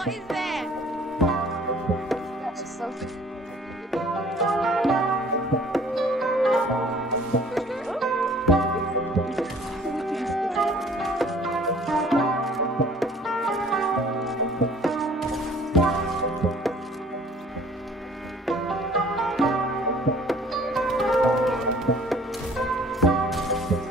What is there? That's so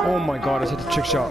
Oh my god, I just hit the trick shot.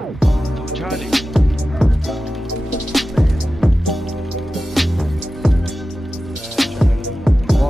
Charlie.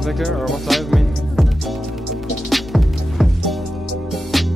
Massacre or what I've been.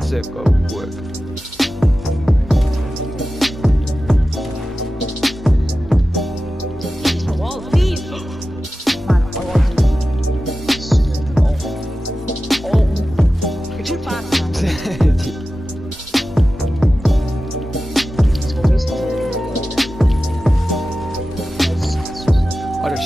Sick of work.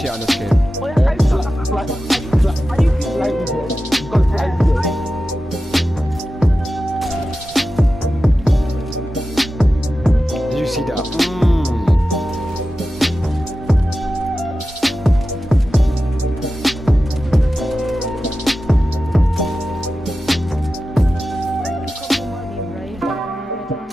Shit on this game. Oh, did you see that? Mm.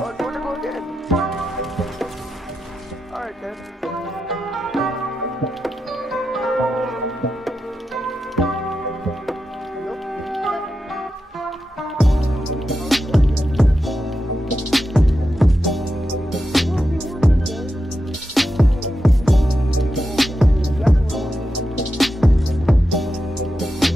Oh.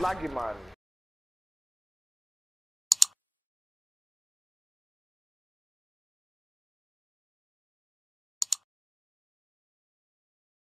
Lagman.